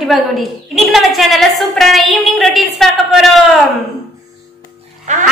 குட்டி பாகுடி. இன்னைக்கு நம்ம சேனல்ல சூப்பரான ஈவினிங் ரொட்டீன்ஸ் பார்க்க போறோம்.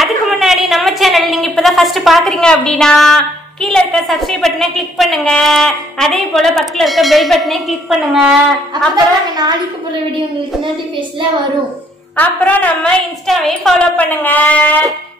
அதுக்கு முன்னாடி நம்ம சேனல் நீங்க இப்பதான் ஃபர்ஸ்ட் பாக்குறீங்க அப்படின்னா கீழே இருக்க சப்ஸ்கிரைப் பட்டனை கிளிக் பண்ணுங்க. அதே போல பக்கத்துல இருக்க பெல் பட்டனை கிளிக் பண்ணுங்க. அப்புறம் நாளைக்கு போற வீடியோ உங்களுக்கு நோட்டிபிகேஷன்ல வரும். அப்புறம் நம்ம இன்ஸ்டாவே ஃபாலோ பண்ணுங்க.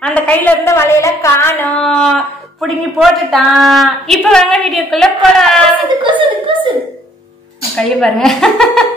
அந்த கையில இருந்த வலையில காணோம். புடுங்கி போட்டுட்டான். இப்போ வாங்க வீடியோக்குள்ள போலாம். கையை பாருங்க.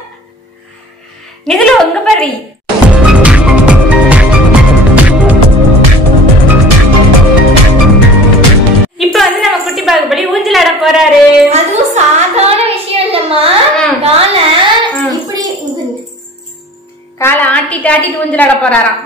ஆட்டிட்டு ஆட்டிட்டு ஊஞ்சல் ஆட போறாராம்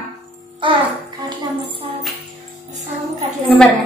பாருங்க.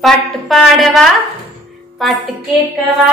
பாட்டு பாடவா? பாட்டு கேட்கவா?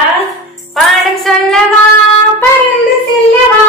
பாடம் சொல்லவா? பறந்து செல்லவா?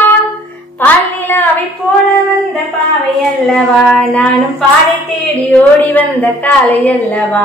பால் நிலாவை போல வந்த பாவை அல்லவா? நானும் பாலை தேடி ஓடி வந்த காலை அல்லவா?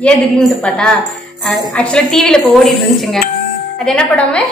எதுக்குன்னு பார்த்தா? ஆக்சுவலா டிவில இப்போ ஓடிட்டு இருந்துச்சுங்க. அது என்ன படமே?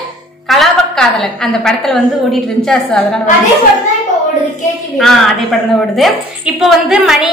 கலாபக்காதலன் அந்த படத்துல வந்து ஓடிட்டு இருந்துச்சு அதனால ஓடுது கேட்குது ஆ அதே படம் தான் ஓடுது. இப்போ வந்து மணி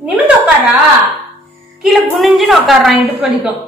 நிமிந்து உட்காரா கீழே குனிஞ்சுன்னு உட்காடுறான் இடுப்பு வலிக்கும்.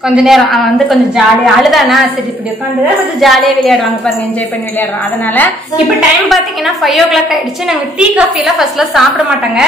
கொஞ்ச நேரம் அவன் வந்து கொஞ்சம் ஜாலியா அழுதானா? சரி இப்படி உட்காந்து கொஞ்சம் ஜாலியா விளையாடுவாங்க பாருங்க என்ஜாய் பண்ணி விளையாடுறான் அதனால இப்ப டைம் பாத்தீங்கன்னா ஃபைவ் ஓ கிளாக் ஆயிடுச்சு. நாங்க டீ காஃபி எல்லாம் ஃபர்ஸ்ட்ல சாப்பிட மாட்டாங்க.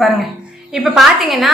பாருங்க. இப்ப பாத்தீங்கன்னா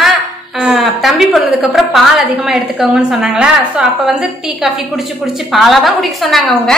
தம்பி பிறந்ததுக்கு அப்புறம் பால் அதிகமா எடுத்துக்கோங்கன்னு சொன்னாங்களா? சோ அப்ப வந்து டீ காஃபி குடிச்சு குடிச்சு பாலா தான் குடிக்க சொன்னாங்க அவங்க.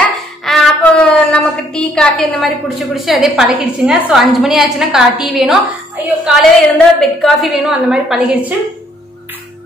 அப்போ நமக்கு டீ காஃபி இந்த மாதிரி குடிச்சு குடிச்சு அதே பழகிடுச்சுங்க. சோ அஞ்சு மணி ஆச்சுன்னா கா டீ வேணும். ஐயோ காலையில இருந்தா பெட் காஃபி வேணும். அந்த மாதிரி பழகிடுச்சு.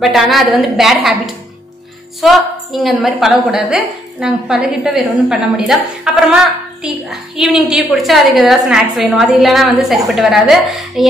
பட் ஆனா அது வந்து பேட் ஹேபிட் ஸோ நீங்கள் அந்த மாதிரி பழகக்கூடாது. நாங்கள் பழகிட்ட வேற ஒன்றும் பண்ண முடியல. அப்புறமா டீ ஈவினிங் டீ குடிச்சா அதுக்கு ஏதாவது ஸ்நாக்ஸ் வேணும். அது இல்லைனா வந்து சரிப்பட்டு வராது.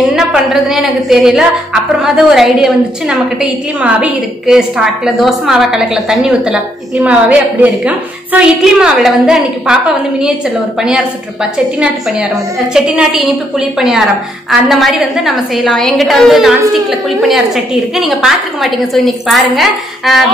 என்ன பண்ணுறதுனே எனக்கு தெரியல. அப்புறமா தான் ஒரு ஐடியா வந்துச்சு. நம்மக்கிட்ட இட்லி மாவே இருக்கு. ஸ்டாக்கில் தோசை மாவை கலக்கல தண்ணி ஊற்றல இட்லி மாவாவே அப்படியே இருக்கும் ஸோ இட்லி மாவில் வந்து அன்னைக்கு பாப்பா வந்து மினியேச்சரில் ஒரு பணியாரம் சுட்டிருப்பா. செட்டிநாட்டு பணியாரம் வந்து செட்டிநாட்டு இனிப்பு குழி பணியாரம். அந்த மாதிரி வந்து நம்ம செய்யலாம். எங்கிட்ட வந்து நான்ஸ்டிக்கில் குழி பணியாரம் சட்டி இருக்கு. நீங்க பாத்துருக்க மாட்டீங்க. ஸோ இன்னைக்கு பாருங்க.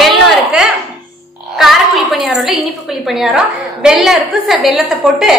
வெள்ளம் இருக்குது கார குழி பணியாரம் இல்ல இனிப்பு குழி பணியாரம். வெல்லம் இருக்கு சார் வெல்லத்தை போட்டு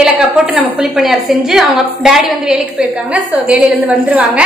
ஏலக்காய் போட்டு நம்ம குழி பணியாரம் செஞ்சு அவங்க டேடி வந்து வேலைக்கு போயிருக்காங்க ஸோ வேலையில இருந்து வந்துருவாங்க.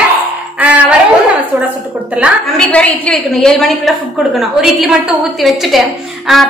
வரும்போது நம்ம சூடா சுட்டு கொடுத்துடலாம். நம்பிக்கு வேற இட்லி வைக்கணும். ஏழு மணிக்குள்ள ஃபுட் கொடுக்கணும். ஒரு இட்லி மட்டும் ஊத்தி வச்சுட்டு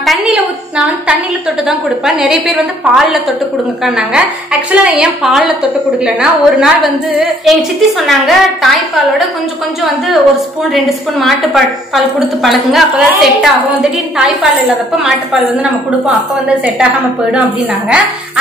தண்ணியில நான் வந்து தண்ணியில தொட்டு தான் கொடுப்பேன். நிறைய பேர் வந்து பால்ல தொட்டு கொடுங்கக்கானாங்க ஆக்சுவலா நான் ஏன் பால்ல தொட்டு கொடுக்கலன்னா ஒரு நாள் வந்து எங்க சித்தி சொன்னாங்க தாய்ப்பாலோட கொஞ்சம் கொஞ்சம் வந்து ஒரு ஸ்பூன் ரெண்டு ஸ்பூன் மாட்டுப்பால் பால் கொடுத்து பழகுங்க. அப்பதான் செட் ஆகும். திடீர்னு தாய்ப்பால் இல்லாதப்ப மாட்டுப்பால் வந்து நம்ம கொடுப்போம். அப்ப வந்து செட் ஆகாம போயிடும் அப்படின்னாங்க.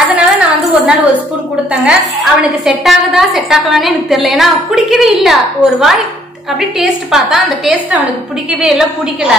அதனால நான் வந்து ஒரு நாள் ஒரு ஸ்பூன் கொடுத்தாங்க. அவனுக்கு செட் ஆகுதா செட் ஆகலான்னு எனக்கு தெரியல. ஏன்னா குடிக்கவே இல்லை. ஒரு வாய் அப்படியே டேஸ்ட் பார்த்தா அந்த டேஸ்ட் அவனுக்கு பிடிக்கவே இல்லை பிடிக்கல.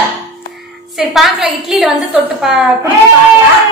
சரி பார்க்கலாம். இட்லியில வந்து தொட்டு பா பார்க்கலாம்.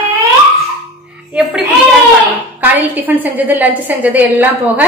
எப்படி பார்க்கலாம். காலையில் டிஃபன் செஞ்சது லஞ்ச் செஞ்சது எல்லாம் போக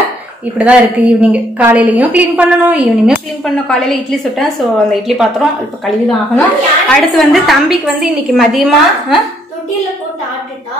இப்படிதான் இருக்கு ஈவினிங் காலையிலயும் க்ளீன் பண்ணணும் ஈவினிங்கும் க்ளீன் பண்ணணும். காலையில இட்லி சுட்டேன் ஸோ அந்த இட்லி பாத்திரம் இப்போ கழுவி தான் ஆகணும். அடுத்து வந்து தம்பிக்கு வந்து இன்னைக்கு மதியமா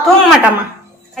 தூங்க மாட்டாமா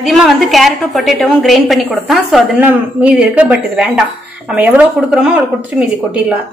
அதிகமா வந்து கேரட்டும் பொட்டேட்டோவும் கிரைண்ட் பண்ணி கொடுத்தான் ஸோ அது இன்னும் மீதி இருக்கு பட் இது வேண்டாம். நம்ம எவ்வளவு கொடுக்குறோமோ அவ்வளவு கொடுத்துட்டு மீதி கொட்டிடலாம்.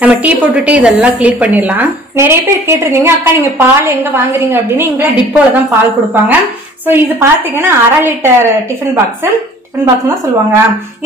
நம்ம டீ போட்டுட்டு இதெல்லாம் க்ளீன் பண்ணிடலாம். நிறைய பேர் கேட்டிருந்தீங்க அக்கா நீங்க பால் எங்க வாங்குறீங்க? அப்படின்னு. இங்கே டிப்போல தான் பால் கொடுப்பாங்க. ஸோ இது பாத்தீங்கன்னா அரை litre tiffin box tiffin box தான் சொல்லுவாங்க.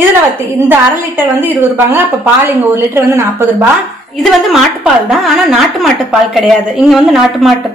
இதுல வந்து இந்த அரை லிட்டர் வந்து இருபது ரூபாங்க. அப்ப பால் இங்க ஒரு லிட்டர் வந்து நாற்பது ரூபாய் இது வந்து மாட்டுப்பால் தான். ஆனா நாட்டு மாட்டு பால் கிடையாது. இங்க வந்து நாட்டு மாட்டு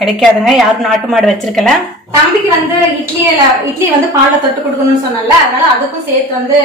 கிடைக்காதுங்க. யாரும் நாட்டு மாடு வச்சிருக்கல. தம்பிக்கு வந்து இட்லியில இட்லி வந்து பால்ல தொட்டு கொடுக்கணும்னு சொன்னல அதனால அதுக்கும் சேர்த்து வந்து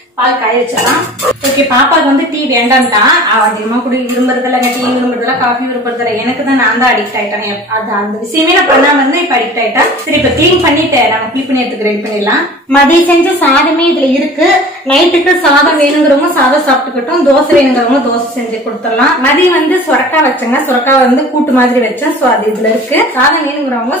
பால் காய வச்சிடலாம் ஓகே பாப்பாக்கு வந்து டீ வேண்டாம் தான் அவ அதிகமா குடி விரும்புறதில்ல டீ விரும்புறதில்ல காஃபி விரும்புறதில்ல. எனக்கு தான் நான் தான் அடிக்ட் ஆயிட்டேன். அது அந்த விஷயமே நான் பண்ணாம இருந்தேன் இப்ப அடிக்ட் ஆயிட்டேன். சரி இப்ப க்ளீன் பண்ணிட்டு நம்ம க்ளீன் பண்ணி எடுத்துக்கு ரெடி பண்ணிடலாம். மதியம் செஞ்ச சாதமே இதுல இருக்கு. நைட்டுக்கு சாதம் வேணுங்கிறவங்க சாதம் சாப்பிட்டுக்கிட்டோம். தோசை வேணுங்கிறவங்க தோசை செஞ்சு கொடுத்துடலாம். மதியம் வந்து சுரக்காய் வச்சேங்க. சுரக்காய் வந்து கூட்டு மாதிரி வச்சேன். சோ அது இதுல இருக்கு. சாதம் வேணுங்கிறவங்க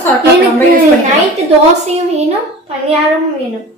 பண்ணிக்கலாம். நைட்டு தோசையும் வேணும் பணியாரமும் வேணும்.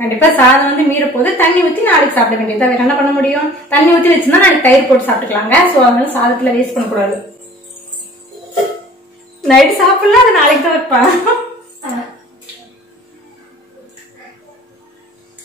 கண்டிப்பா சாதம் வந்து மீற போது தண்ணி ஊத்தி நாளைக்கு சாப்பிட வேண்டியது. வேற என்ன பண்ண முடியும்? தண்ணி ஊத்தி வச்சுருந்தா நாளைக்கு தயிர் போட்டு சாப்பிட்டுக்கலாங்க. சோ அதனால சாதத்துல வேஸ்ட் பண்ணக்கூடாது. நைட்டு சாப்பிடலாம் அது நாளைக்கு தான் வைப்பேன்.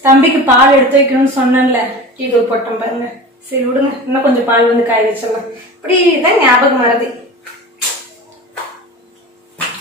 தம்பிக்கு பால் எடுத்து வைக்கணும்னு சொன்னேன்ல. டீ தூள் போட்டோம் பாருங்க. சரி விடுங்க. இன்னும் கொஞ்சம் பால் வந்து காய வச்சிடலாம். இப்படி தான் ஞாபகம் வருது.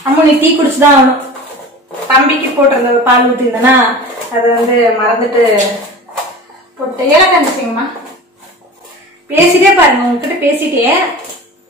அம்மா நீ டீ குடிச்சுதான் ஆகணும். தம்பிக்கு போட்டிருந்த பால் ஊற்றிருந்தேன்னா அது வந்து மறந்துட்டு போட்டு ஏலக்காய் இருந்துச்சுங்கம்மா பேசிட்டே பாருங்க உங்ககிட்ட பேசிட்டே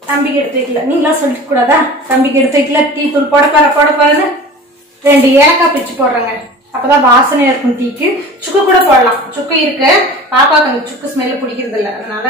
தம்பிக்கு எடுத்து வைக்கல. நீங்களாம் சொல்லிக்க கூடாதா? தம்பிக்கு எடுத்து வைக்கல. டீ தூள் போட போற போட போறேன்னு ரெண்டு ஏலக்காய் பிரிச்சு போடுறேங்க. அப்பதான் வாசனையா இருக்கும் டீக்கு. சுக்கு கூட போடலாம். சுக்கு இருக்கு. பாப்பாக்கு அந்த சுக்கு ஸ்மெல் பிடிக்கிறது இல்ல. அதனால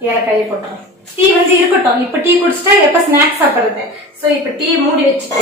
ஏலக்காயே போட்டுறோம். டீ வந்து இருக்கட்டும். இப்ப டீ குடிச்சிட்டா எப்ப ஸ்நாக்ஸ் சாப்பிடுறது? சோ இப்ப டீ மூடி வச்சுட்டு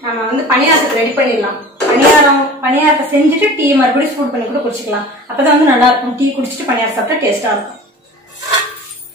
நம்ம வந்து பணியாரத்துக்கு ரெடி பண்ணிடலாம். பணியாரம் பணியாரத்தை செஞ்சுட்டு டீ மறுபடியும் சூட் பண்ணி கூட குடிச்சிக்கலாம். அப்பதான் வந்து நல்லா இருக்கும் டீ குடிச்சிட்டு பணியாரம் சாப்பிட்டா டேஸ்டா இருக்கும்.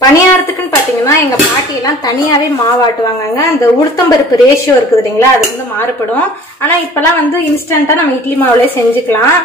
பணியாரத்துக்குன்னு பாத்தீங்கன்னா எங்க பாட்டி எல்லாம் தனியாவே மாவாட்டுவாங்கங்க அந்த உளுத்தம்பருப்பு ரேஷியோ இருக்குது இல்லைங்களா? அது வந்து மாறுபடும். ஆனா இப்பெல்லாம் வந்து இன்ஸ்டன்டா நம்ம இட்லி மாவுலயே செஞ்சுக்கலாம்.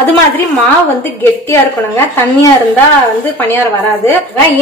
அது மாதிரி மாவு வந்து கெட்டியா இருக்கணுங்க. தண்ணியா இருந்தா வந்து பணியாரம் வராது.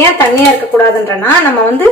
ஏன் தண்ணியா இருக்க கூடாதுன்றனா நம்ம வந்து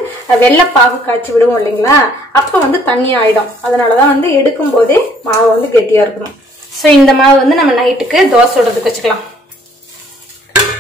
வெள்ளை பாகு காய்ச்சி விடுவோம் இல்லைங்களா? அப்ப வந்து தண்ணி ஆயிடும். அதனாலதான் வந்து எடுக்கும் போதே மாவு வந்து கெட்டியா இருக்கணும். சோ இந்த மாவு வந்து நம்ம நைட்டுக்கு தோசை சுடுறதுக்கு வச்சுக்கலாம்.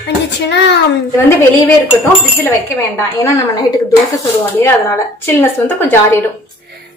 வந்துச்சுன்னா இது வந்து வெளியவே இருக்கட்டும். ஃப்ரிட்ஜில் வைக்க வேண்டாம். ஏன்னா நம்ம நைட்டுக்கு தோசை சுடுவோம் இல்லையா? அதனால சில்னஸ் வந்து கொஞ்சம் ஆறிடும்.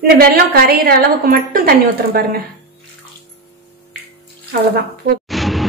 இந்த வெல்லம் கரையிற அளவுக்கு மட்டும் தண்ணி ஊத்துறோம் பாருங்க. அவ்வளவுதான்.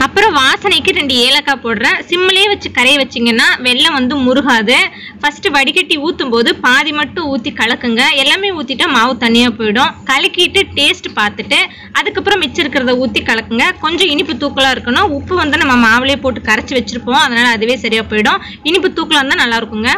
அப்புறம் வாசனைக்கு ரெண்டு ஏலக்காய் போடுறேன் சிம்மிலே வச்சு கரைய வச்சிங்கன்னா வெள்ளம் வந்து முருகாது. ஃபஸ்ட்டு வடிகட்டி ஊற்றும் போது பாதி மட்டும் ஊற்றி கலக்குங்க. எல்லாமே ஊற்றிட்டா மாவு தனியாக போயிடும். கலக்கிட்டு டேஸ்ட் பார்த்துட்டு அதுக்கப்புறம் மிச்சம் இருக்கிறத ஊற்றி கலக்குங்க. கொஞ்சம் இனிப்பு தூக்கலாக இருக்கணும். உப்பு வந்து நம்ம மாவுலேயே போட்டு கரைச்சி வச்சுருப்போம். அதனால் அதுவே சரியாக போயிடும். இனிப்பு தூக்கலாக இருந்தால் நல்லா இருக்குங்க.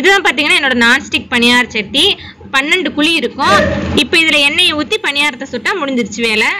இதுதான் பார்த்தீங்கன்னா என்னோட நான்ஸ்டிக் பணியார சட்டி. பன்னெண்டு குழி இருக்கும். இப்போ இதில் எண்ணெயை ஊற்றி பணியாரத்தை சுட்டால் முடிஞ்சிருச்சு வேலை.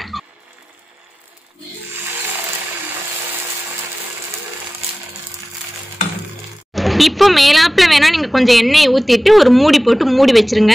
இப்போ மேலாப்பில் வேணா நீங்க கொஞ்சம் எண்ணெயை ஊற்றிட்டு ஒரு மூடி போட்டு மூடி வச்சிருங்க.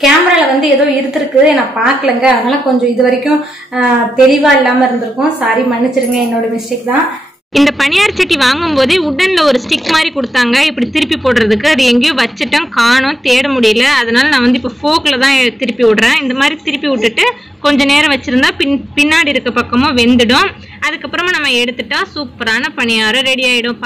கேமரால வந்து ஏதோ இருந்திருக்கு நான் பார்க்கலங்க. அதனால கொஞ்சம் இது வரைக்கும் ஆஹ், தெளிவா இல்லாம இருந்திருக்கும். சாரி மன்னிச்சிருங்க என்னோட மிஸ்டேக் தான். இந்த பனியார் சட்டி வாங்கும் போதே உடன்ல ஒரு ஸ்டிக் மாதிரி கொடுத்தாங்க. இப்படி திருப்பி போடுறதுக்கு அது எங்கேயோ வச்சுட்டோம். காணோம் தேட முடியல. அதனால நான் வந்து இப்போ ஃபோக்கில் தான் திருப்பி விடுறேன். இந்த மாதிரி திருப்பி விட்டுட்டு கொஞ்சம் நேரம் வச்சுருந்தா பின் பின்னாடி இருக்க பக்கமும் வெந்துடும். அதுக்கப்புறமா நம்ம எடுத்துட்டா சூப்பரான பணியாரம் ரெடி ஆகிடும்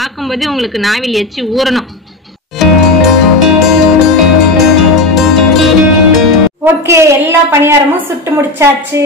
பார்க்கும்போதே உங்களுக்கு நாவில் எச்சு ஊறணும். ஓகே எல்லா பணியாரமும் சுட்டு முடிச்சாச்சு.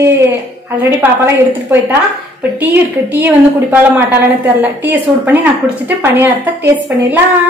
ஆல்ரெடி பாப்பாலாம் எடுத்துட்டு போயிட்டான் இப்ப டீ இருக்கு. டீயை வந்து குடிப்பால மாட்டாளான்னு தெரியல. டீயை சூடு பண்ணி நான் குடிச்சிட்டு பணியாரத்தை டேஸ்ட் பண்ணிடலாம்.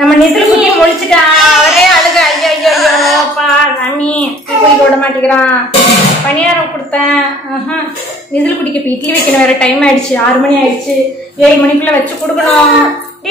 நம்ம நிதில் குட்டி முடிச்சுட்டா ஒரே அழுக. ஐயோ ஐயோ ஐயோப்பா சாமி குடிக்க விட மாட்டேங்கிறான். பணியாரம் கொடுத்தேன். நிதில் குடிக்க இப்ப இட்லி வைக்கணும் வேற டைம் ஆயிடுச்சு. ஆறு மணி ஆயிடுச்சு. ஏழு மணிக்குள்ள வச்சு கொடுக்கணும்.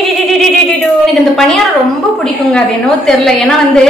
எனக்கு இந்த பணியாரம் ரொம்ப பிடிக்குங்க. அது என்னவோ தெரியல. ஏன்னா வந்து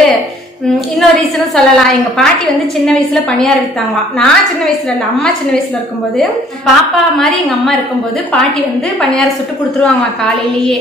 இன்னொரு ரீசனும் சொல்லலாம். எங்க பாட்டி வந்து சின்ன வயசுல பணியாரம் வித்தாங்களாம். நான் சின்ன வயசுல இல்ல அம்மா சின்ன வயசுல இருக்கும்போது பாப்பா மாதிரி எங்க அம்மா இருக்கும்போது பாட்டி வந்து பணியாரம் சுட்டு கொடுத்துருவாங்க காலையிலேயே.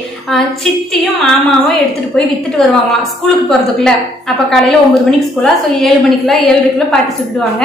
சித்தியும் மாமாவும் எடுத்துட்டு போய் வித்துட்டு வருவாங்களாம் ஸ்கூலுக்கு போறதுக்குள்ள. அப்ப காலையில ஒன்பது மணிக்கு ஸ்கூலா ஸோ ஏழு மணிக்குள்ள ஏழரைக்குள்ள பாட்டி சுட்டுடுவாங்க.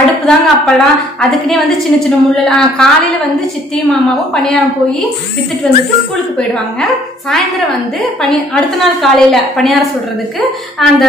அடுப்பு தாங்க அப்பெல்லாம். அதுக்குன்னே வந்து சின்ன சின்ன முள்ள காலையில வந்து சித்தியும் மாமாவும் பணியாரம் போய் வித்துட்டு வந்துட்டு ஸ்கூலுக்கு போயிடுவாங்க. சாயந்தரம் வந்து பனி அடுத்த நாள் காலையில பணியாரம் சுடுறதுக்கு அந்த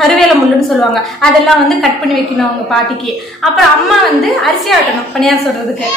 கருவேல முள்ளுன்னு சொல்லுவாங்க. அதெல்லாம் வந்து கட் பண்ணி வைக்கணும் அவங்க பாட்டிக்கு. அப்புறம் அம்மா வந்து அரிசி ஆட்டணும் பணியாரம் சொல்றதுக்கு.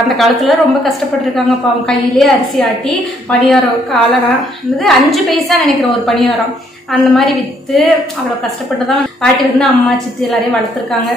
அந்த காலத்துல ரொம்ப கஷ்டப்பட்டிருக்காங்க. பாவம் கையிலே அரிசி ஆட்டி பணியாரம் காலனா வந்து அஞ்சு பைசா நினைக்கிறேன் ஒரு பணியாரம். அந்த மாதிரி விற்று அவ்வளோ கஷ்டப்பட்டு தான் பாட்டி வந்து அம்மா சித்தி எல்லாரையும் வளர்த்துருக்காங்க.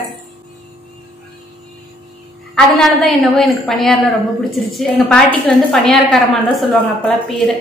அதனால தான் என்னவோ எனக்கு பணியாரம் ரொம்ப பிடிச்சிருச்சு. எங்கள் பாட்டிக்கு வந்து பணியாரக்காரமா தான் சொல்லுவாங்க அப்போல்லாம் பேர்.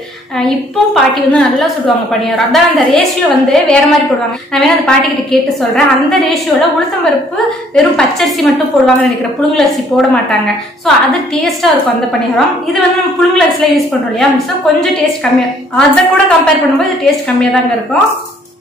இப்போ பாட்டி வந்து நல்லா சொல்லுவாங்க பணியாரம். அதான் அந்த ரேஷியோ வந்து வேற மாதிரி போடுவாங்க. நான் வேணா அந்த பாட்டிக்கிட்ட கேட்டு சொல்கிறேன் அந்த ரேஷியோல உளுத்தம்பருப்பு வெறும் பச்சரிசி மட்டும் போடுவாங்கன்னு நினைக்கிறேன். புழுங்கலரிசி போட மாட்டாங்க. ஸோ அது டேஸ்ட்டாக இருக்கும் அந்த பணியாரம். இது வந்து நம்ம புழுங்கலரிசில யூஸ் பண்ணுறோம் இல்லையா? ஸோ கொஞ்சம் டேஸ்ட் கம்மியாக அதை கூட கம்பேர் பண்ணும்போது இது டேஸ்ட் கம்மியாக தாங்க இருக்கும்.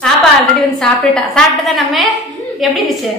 பாப்பா ஆல்ரெடி வந்து சாப்பிட்டுட்டா. சாப்பிட்டுதான் நம்ம எப்படி இருந்துச்சு?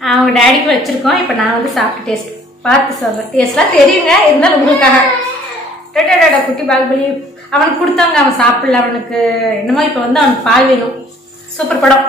அவங்க டேடிக்கு வச்சிருக்கோம். இப்போ நான் வந்து சாப்பிட்டு டேஸ்ட் பார்த்து சொல்றேன். டேஸ்ட்லாம் தெரியுங்க. இருந்தாலும் உங்களுக்காக. டேடா குட்டி பாகுபலி. அவனுக்கு கொடுத்தாங்க. அவன் சாப்பிடல. அவனுக்கு என்னமோ இப்போ வந்து அவனுக்கு பால் வேணும். சூப்பர் படம்.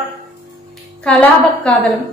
கலாப காதலம்.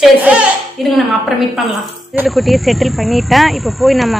சரி சரி. இருங்க நம்ம அப்புறம் மீட் பண்ணலாம். இதில் குட்டியை செட்டில் பண்ணிட்டேன் இப்போ போய் நம்ம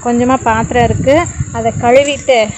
கொஞ்சமாக பாத்திரம் இருக்குது அதை கழுவிட்டு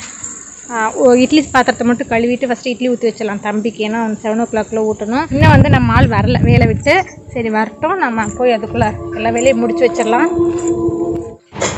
இட்லி பாத்திரத்தை மட்டும் கழுவிட்டு ஃபஸ்ட்டு இட்லி ஊற்றி வச்சிடலாம் தம்பிக்கு. ஏன்னா செவன் ஓ கிளாக்ல ஊட்டணும். இன்னும் வந்து நம்ம ஆள் வரல. வேலை விட்டு சரி வரட்டும். நம்ம போய் அதுக்குள்ளே எல்லா வேலையும் முடிச்சு வச்சிடலாம்.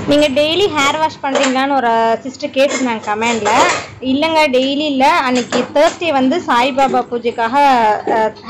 நீங்கள் டெய்லி ஹேர் வாஷ் பண்ணுறீங்களான்னு ஒரு சிஸ்டர் கேட்டிருந்தாங்க கமெண்டில் இல்லைங்க டெய்லி இல்லை. அன்னைக்கு தேர்ஸ்டே வந்து சாய்பாபா பூஜைக்காக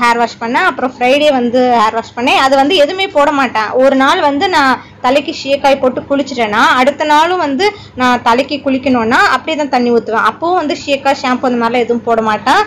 ஹேர் வாஷ் பண்ணேன். அப்புறம் ஃப்ரைடே வந்து ஹேர் வாஷ் பண்ணேன். அது வந்து எதுவுமே போட மாட்டேன். ஒரு நாள் வந்து நான் தலைக்கு ஷேக்காய் போட்டு குளிச்சிட்டேன்னா அடுத்த நாளும் வந்து நான் தலைக்கு குளிக்கணும்னா அப்படியே தான் தண்ணி ஊற்றுவேன் அப்போவும் வந்து ஷேக்காய் ஷாம்பு அந்த மாதிரிலாம் எதுவும் போட மாட்டேன்.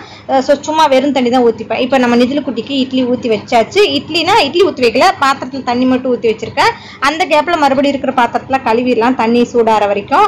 ஸோ சும்மா வெறும் தண்ணி தான் ஊற்றிப்பேன் இப்போ நம்ம நிதில் குட்டிக்கு இட்லி ஊற்றி வச்சாச்சு. இட்லினா இட்லி ஊற்றி வைக்கல பாத்திரத்தில் தண்ணி மட்டும் ஊற்றி வச்சிருக்கேன். அந்த கேப்பில் மறுபடியும் இருக்கிற பாத்திரத்தில் கழுவிடலாம் தண்ணி சூடாகிற வரைக்கும்.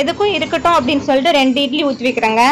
எதுக்கும் இருக்கட்டும் அப்படின்னு சொல்லிட்டு ரெண்டு இட்லி ஊற்றி வைக்கிறேங்க.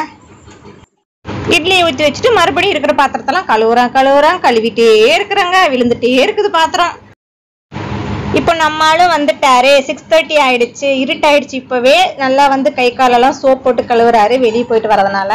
இட்லியை ஊற்றி வச்சுட்டு மறுபடியும் இருக்கிற பாத்திரத்தெல்லாம் கழுவுறேன் கழுவுறேன் கழுவிட்டே இருக்கிறேங்க. விழுந்துட்டே இருக்குது பாத்திரம். இப்போ நம்மளும் வந்துட்டாரு. சிக்ஸ் தேர்ட்டி ஆயிடுச்சு இருட்டாயிடுச்சு. இப்போவே நல்லா வந்து கை காலெல்லாம் சோப் போட்டு கழுவுறாரு. வெளியே போயிட்டு வரதுனால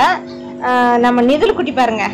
நம்ம நிதில் குட்டி பாருங்க.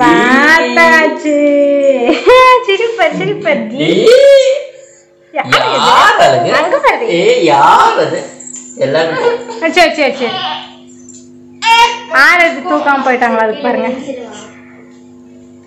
பார்த்தாச்சு சிரிப்பர் சிரிப்பர். அங்க பாரு. ஏய் யார் அது? எல்லாம் சரி சரி சரி. ஆறது தூக்காம போயிட்டாங்களா அதுக்கு பாருங்க.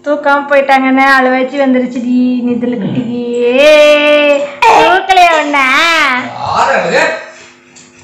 தூக்காம போயிட்டாங்கன்னு அழ வச்சு வந்துருச்சுடி நிதில் குட்டிக்கு. தூக்கலையா ஒண்ண அது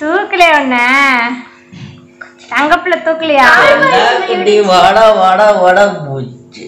தூக்கலையா ஒண்ண தங்கப்புல தூக்கலையா? குட்டி வாடா வாடா வாடா மூச்சு.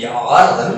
யார் அது?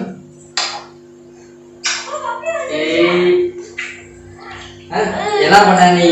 என்ன பண்ண நீ?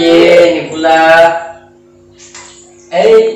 நீ புள்ள. ஏய்.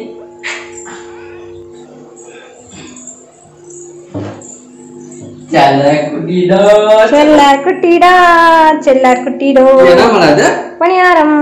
பணியாரம்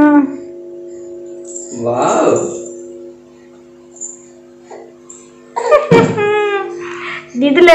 நிதுல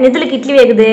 நிதுலுக்கு இட்லி வேகுது.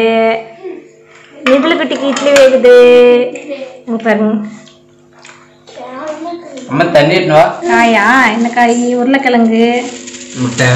நிதுல குட்டிக்கு இட்லி வேகுது. இங்க பாருங்க. அம்மா தண்ணி காயா என்ன காய் உருளைக்கிழங்கு முட்டை.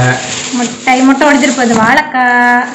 முட்டை முட்டை உடஞ்சிருப்பது வாழைக்காய்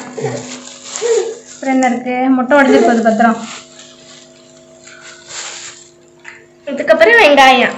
அப்புறம் என்ன இருக்கு? முட்டை உடஞ்சிருப்பது பத்திரம். இதுக்கப்புறம் வெங்காயம்.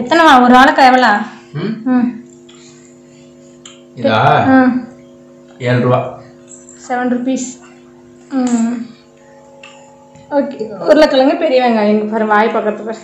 எத்தனை வா ஒரு வாழைக்காய் எவ்வளோ? ம். இதா? ம். ஏழு ரூபா செவன் ருபீஸ் ம். ஓகே உருளைக்கிழங்கு பெரிய வெங்காயம். பாரு வாய் பக்கத்து பாரு.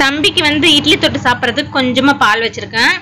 தம்பிக்கு வந்து இட்லி தொட்டு சாப்பிட்றதுக்கு கொஞ்சமா பால் வச்சிருக்கேன்.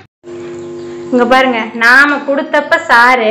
இங்க பாருங்க நாம கொடுத்தப்ப சாரு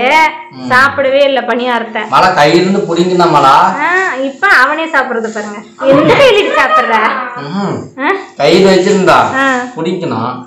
சாப்பிடவே இல்லை பணியாரத்தை மழை கையிலிருந்து புடிங்கினா மழா? ஆ, இப்ப அவனே சாப்பிடுறது பாருங்க. எந்த கையில சாப்பிடுற? கையில் வச்சிருந்தா. புடிக்கணும்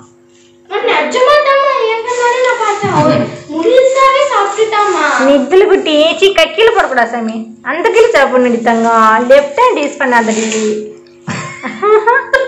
குட்டி சீ கீழே போடக்கூடாது சாமி. அந்த கீழே சாப்பிடணுடி தங்கம் லெஃப்ட் ஹேண்ட் யூஸ் பண்ணாதடி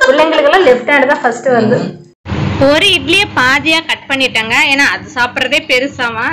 பிள்ளைங்களுக்கெல்லாம் லெஃப்ட் ஹேண்ட் தான் ஃபர்ஸ்ட் வருது. ஒரு இட்லியை பாதியா கட் பண்ணிட்டாங்க. ஏன்னா அது சாப்பிட்றதே பெருசாவா?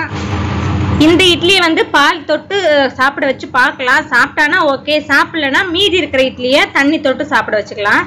இந்த இட்லியை வந்து பால் தொட்டு சாப்பிட வச்சு பார்க்கலாம். சாப்பிட்டானா ஓகே சாப்பிடலனா மீதி இருக்கிற இட்லியை தண்ணி தொட்டு சாப்பிட வச்சுக்கலாம்.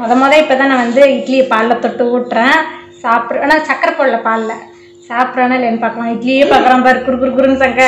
முத முத இப்போதான் நான் வந்து இட்லியை பாலில் தொட்டு ஊட்டுறேன். சாப்பிட்ற ஆனால் சக்கரை போடல பாலில். சாப்பிட்றானா இல்லைன்னு பார்க்கலாம். இட்லியே பார்க்குறான் பாரு. குறு குறு குறுன்னு சங்க.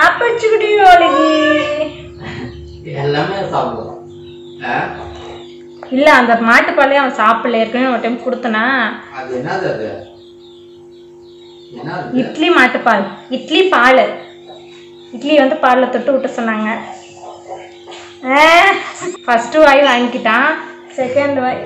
ஆப்பச்சுக்கிட்டி ஒழுகி எல்லாமே சாப்பிடுவோம்? இல்லை அந்த மாட்டுப்பாலையும் அவன் சாப்பிடல. ஏற்கனவே ஒரு டைம் கொடுத்தனா. இட்லி மாட்டுப்பால் இட்லி பால். இட்லி வந்து பாலில் தொட்டு விட்ட சொன்னாங்க. ஃபஸ்ட்டு வாய் வாங்கிக்கிட்டான் செகண்ட் வாய்.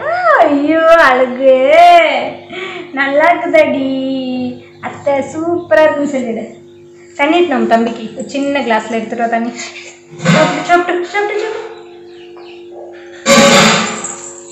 ஐயோ அழகு. நல்லா இருக்குதாடி. அத்தை சூப்பராக இருக்குன்னு சொல்லிடு. தண்ணி நம்ம தம்பிக்கு. சின்ன கிளாஸில் எடுத்துட்டு வா தண்ணி. சாப்பிட்டு சாப்பிட்டு சாப்பிட்டு சாப்பிட்டு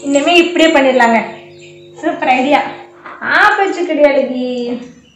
இனிமே இப்படியே பண்ணிடலாங்க. சூப்பர் ஐடியா ஆ பச்சுக்கடி அழகி.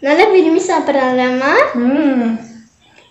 நல்லா விரும்பி சாப்பிட்றாங்கம்மா ம்.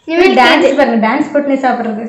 இனிமேல் டான்ஸ் பாருங்க டான்ஸ் போட்டுனே சாப்பிட்றது.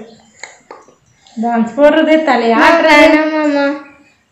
டான்ஸ் போடுறது தலையாடுற வேணாமாம்மா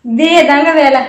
இதே தாங்க வேலை.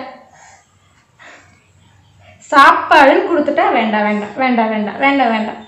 சாப்பாடுன்னு கொடுத்துட்டா வேண்டாம் வேண்டாம் வேண்டாம் வேண்டாம் வேண்டாம் வேண்டாம்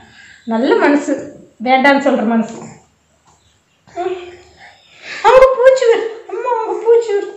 நல்ல மனசு. வேண்டாம்னு சொல்கிற மனசு. அவங்க பூச்சி வரு. அம்மா அவங்க பூச்சி வரு.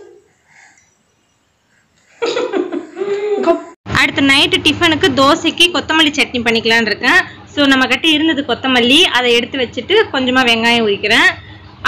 அடுத்து நைட்டு டிஃபனுக்கு தோசைக்கு கொத்தமல்லி சட்னி பண்ணிக்கலான் இருக்கேன். ஸோ நம்ம கிட்ட இருந்தது கொத்தமல்லி. அதை எடுத்து வச்சுட்டு கொஞ்சமாக வெங்காயம் உரிக்கிறேன்.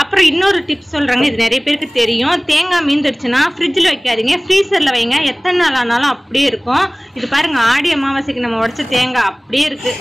அப்புறம் இன்னொரு டிப்ஸ் சொல்கிறாங்க இது நிறைய பேருக்கு தெரியும். தேங்காய் மீந்துடுச்சுன்னா ஃப்ரிட்ஜில் வைக்காதீங்க. ஃப்ரீசரில் வைங்க. எத்தனை நாள் ஆனாலும் அப்படியே இருக்கும். இது பாருங்கள் ஆடி அமாவாசைக்கு நம்ம உடச்ச தேங்காய் அப்படியே இருக்கு.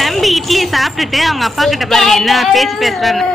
தம்பி இட்லியை சாப்பிட்டுட்டு அவங்க அப்பா கிட்ட பாருங்க என்ன பேச்சு பேசுறான்னு.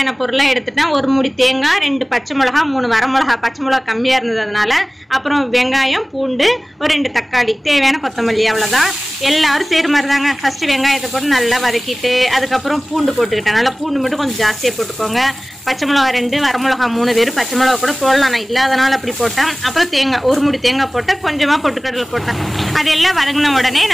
தேவையான பொருளாக எடுத்துட்டேன் ஒரு மூடி தேங்காய் ரெண்டு பச்சை மிளகா மூணு வரமிளகா பச்சை மிளகா கம்மியாக இருந்ததுனால அப்புறம் வெங்காயம் பூண்டு ஒரு ரெண்டு தக்காளி தேவையான கொத்தமல்லி அவ்வளோதான் எல்லாரும் செய்கிற மாதிரி தாங்க ஃபஸ்ட்டு வெங்காயத்தை போட்டு நல்லா வதக்கிட்டு அதுக்கப்புறம் பூண்டு போட்டுக்கிட்டேன். நல்லா பூண்டு மட்டும் கொஞ்சம் ஜாஸ்தியாக போட்டுக்கோங்க. பச்சை மிளகா ரெண்டு வரமிளகா மூணு பேர். பச்சை மிளகா கூட போடலாம். நான் இல்லாதனால அப்படி போட்டேன். அப்புறம் தேங்காய் ஒரு மூடி தேங்காய் போட்டேன். கொஞ்சமாக பொட்டுக்கடலை போட்டேன். அதெல்லாம் வதங்கின உடனே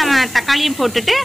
நம்ம தக்காளியும் போட்டுட்டு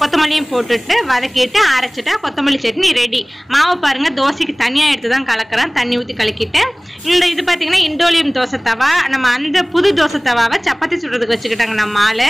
கொத்தமல்லியும் போட்டுட்டு வதக்கிட்டு அரைச்சிட்டா கொத்தமல்லி சட்னி ரெடி மாவு பாருங்க தோசைக்கு தனியாக எடுத்து தான் கலக்கிறேன். தண்ணி ஊற்றி கலக்கிட்டு. இந்த இது பார்த்தீங்கன்னா இண்டோலியம் தோசை தவா. நம்ம அந்த புது தோசை தவாவை சப்பாத்தி சுடுறதுக்கு வச்சுக்கிட்டாங்க நம்ம ஆள்.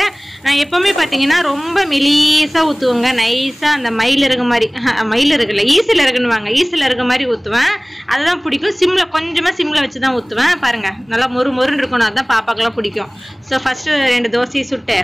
நான் எப்போவுமே பார்த்தீங்கன்னா ரொம்ப மெலீஸாக ஊற்றுவேங்க நைஸாக அந்த மயில் இருக்க மாதிரி. மயில் இருக்குல்ல ஈசில் இருக்குன்னுவாங்க ஈசில் இருக்க மாதிரி ஊற்றுவேன் அதுதான் பிடிக்கும். சிம்மில் கொஞ்சமாக சிம்மில் வச்சு தான் ஊற்றுவேன் பாருங்கள் நல்லா மொறு மொறுன்னு இருக்கணும். அதுதான் பாப்பாக்கெல்லாம் பிடிக்கும். ஸோ ஃபஸ்ட்டு ரெண்டு தோசையை சுட்டு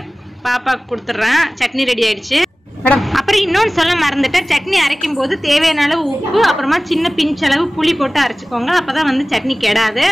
பாப்பாவுக்கு கொடுத்துட்றேன். சட்னி ரெடி ஆயிடுச்சு. மேடம் அப்புறம் இன்னொன்று சொல்ல மறந்துட்டேன். சட்னி அரைக்கும் போது தேவையான அளவு உப்பு அப்புறமா சின்ன பிஞ்ச் அளவு புளி போட்டு அரைச்சிக்கோங்க. அப்பதான் வந்து சட்னி கெடாது.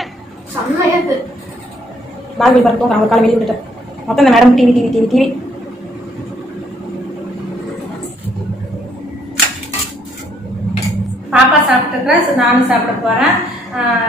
பால்வெளி பறக்கும் அவங்க காலை வெளியே விட்டுட்டேன் மொத்தம் இந்த madam TV TV TV TV. பாப்பா சாப்பிட்டுக்கிறா ஸோ நானும் சாப்பிட போகிறேன்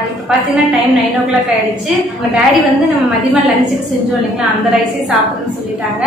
இப்போ பார்த்தீங்கன்னா டைம் நைன் ஓ கிளாக் ஆயிடுச்சு. உங்கள் டேடி வந்து நம்ம மதியமாக லஞ்சுக்கு செஞ்சோம் இல்லைங்களா? அந்த ரைஸே சாப்பிடணும்னு சொல்லிட்டாங்க.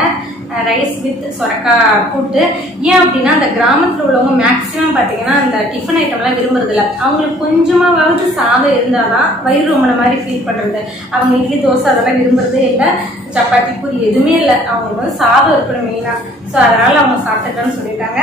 ரைஸ் வித் சொரக்கா கூட்டு. ஏன் அப்படின்னா அந்த கிராமத்தில் உள்ளவங்க மேக்ஸிமம் பார்த்தீங்கன்னா அந்த டிஃபன் ஐட்டம்லாம் விரும்புறதில்ல. அவங்களுக்கு கொஞ்சமாவது சாதம் இருந்தால் தான் வயிறு ரொம்பன மாதிரி ஃபீல் பண்ணுறது அவங்க இட்லி தோசை அதெல்லாம் விரும்புறதே இல்லை. சப்பாத்தி பூரி எதுவுமே இல்லை. அவங்களுக்கு வந்து சாதம் இருக்கணும் மெயினாக ஸோ அதனால் அவங்க சாப்பிட்டுக்கலாம்னு சொல்லிட்டாங்க.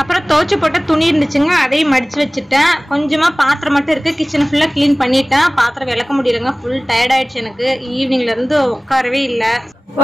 அப்புறம் துவச்சி போட்ட துணி இருந்துச்சுங்க அதையும் மடிச்சு வச்சுட்டேன். கொஞ்சமா பாத்திரம் மட்டும் இருக்கு. கிச்சனை ஃபுல்லா க்ளீன் பண்ணிட்டேன். பாத்திரம் விளக்க முடியலங்க. ஃபுல் டயர்ட் ஆயிடுச்சு எனக்கு. ஈவினிங்ல இருந்து உட்காரவே இல்லை.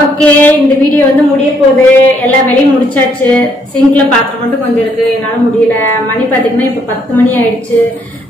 ஓகே இந்த வீடியோ வந்து முடிய போகுது. எல்லா வேலையும் முடிச்சாச்சு. சிங்க்ல பாத்திரம் மட்டும் கொஞ்சம் இருக்கு. என்னால முடியல. மணி பாத்தீங்கன்னா இப்ப பத்து மணி ஆயிடுச்சு.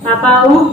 பாப்பாவும்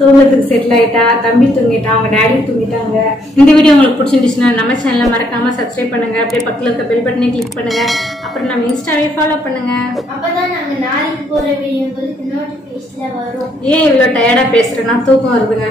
தூங்கத்துக்கு செட்டில் ஆயிட்டா தம்பி தூங்கிட்டான் அவங்க டேடி தூங்கிட்டாங்க. இந்த வீடியோ உங்களுக்கு பிடிச்சிருந்துச்சுன்னா நம்ம சேனலை மறக்காம சப்ஸ்கிரைப் பண்ணுங்க. அப்படியே பக்கத்துல இருக்க பெல் பட்டனை கிளிக் பண்ணுங்க. அப்புறம் நம்ம இன்ஸ்டாவே ஃபாலோ பண்ணுங்க. அப்பதான் நாங்க நாளைக்கு போற வீடியோ நோட்டிபிகேஷன்ல வரும். ஏன் இவ்வளோ டயர்டா பேசுறேன்னா தூக்கம் வருதுங்க.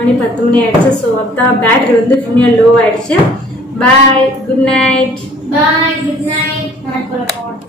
மணி பத்து மணி ஆயிடுச்சு. ஸோ அதான் பேட்டரி வந்து ஃபுல்லியாக லோ ஆயிடுச்சு. Bye good night bye good night